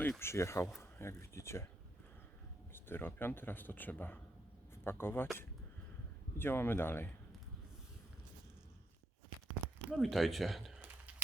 No i przyjechał, jak widzicie, styropian. Teraz to trzeba wpakować i działamy dalej. No witajcie.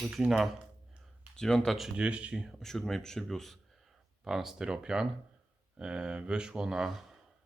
Godzina 9.30, o 7.00 przywiózł pan styropian. E, Wyszło na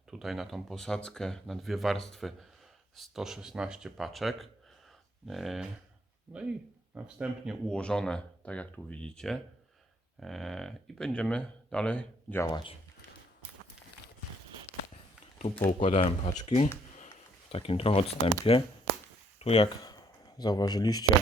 tutaj na tą posadzkę na dwie warstwy 116 paczek. E, No i na wstępnie ułożone, tak jak tu widzicie. E, I będziemy dalej działać. Tu poukładałem paczki w takim trochę odstępie. Tu jak zauważyliście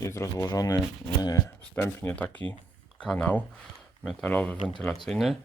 jest rozłożony e, wstępnie taki kanał metalowy, wentylacyjny.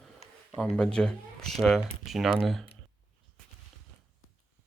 On będzie przecinany.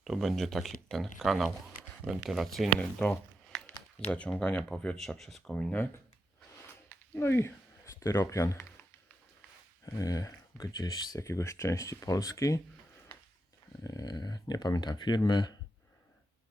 Tu będzie taki ten kanał wentylacyjny do zaciągania powietrza przez kominek. No i styropian y, gdzieś z jakiegoś części Polski. Y, Nie pamiętam firmy.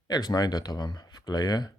Jak znajdę, to Wam wkleję.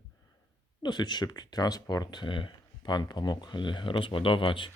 Dosyć szybki transport. y, Pan pomógł rozładować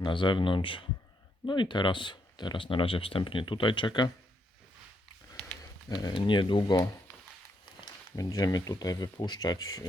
na zewnątrz. No i teraz, teraz na razie wstępnie tutaj czeka. Niedługo będziemy tutaj wypuszczać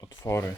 otwory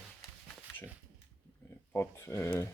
pod y,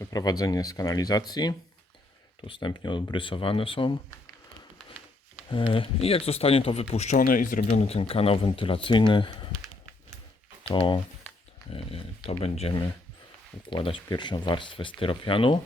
wyprowadzenie z kanalizacji. Tu wstępnie obrysowane są. Y, I jak zostanie to wypuszczone i zrobiony ten kanał wentylacyjny, to, y, to będziemy układać pierwszą warstwę styropianu.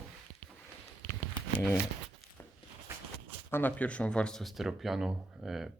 A na pierwszą warstwę styropianu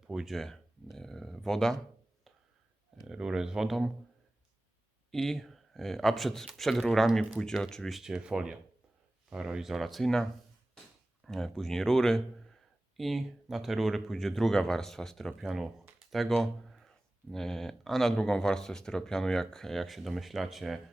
pójdzie woda, rury z wodą i a przed, przed rurami pójdzie oczywiście folia paroizolacyjna, y, później rury i na te rury pójdzie druga warstwa styropianu tego, y, a na drugą warstwę styropianu, jak, jak się domyślacie,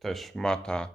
też mata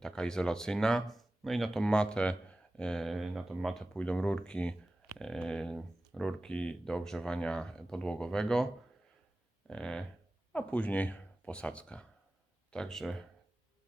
taka izolacyjna. No i na tą matę, na tą matę pójdą rurki, rurki do ogrzewania podłogowego. A później posadzka. Także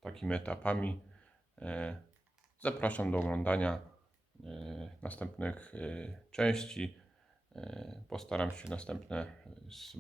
takimi etapami e, zapraszam do oglądania e, następnych e, części. Postaram się następne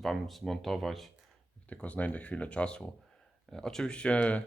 Wam zmontować, jak tylko znajdę chwilę czasu. Oczywiście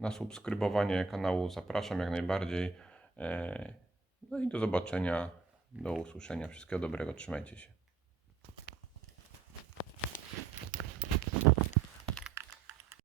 na subskrybowanie kanału zapraszam jak najbardziej. No i do zobaczenia, do usłyszenia. Wszystkiego dobrego, trzymajcie się.